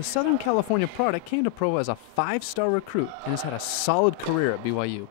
The Southern California product came to Provo as a five-star recruit and has had a solid career at BYU.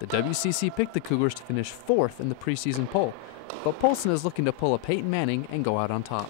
The WCC picked the Cougars to finish fourth in the preseason poll, but Poulsen is looking to pull a Peyton Manning and go out on top.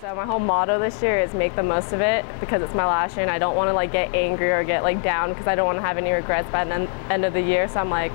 So my whole motto this year is make the most of it because it's my last year and I don't want to like get angry or get like down because I don't want to have any regrets by the end of the year. So I'm like,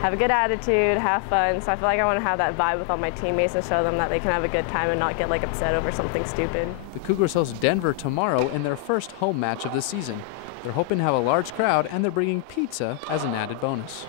have a good attitude, have fun. So I feel like I want to have that vibe with all my teammates and show them that they can have a good time and not get like upset over something stupid. The Cougars host Denver tomorrow in their first home match of the season. They're hoping to have a large crowd and they're bringing pizza as an added bonus.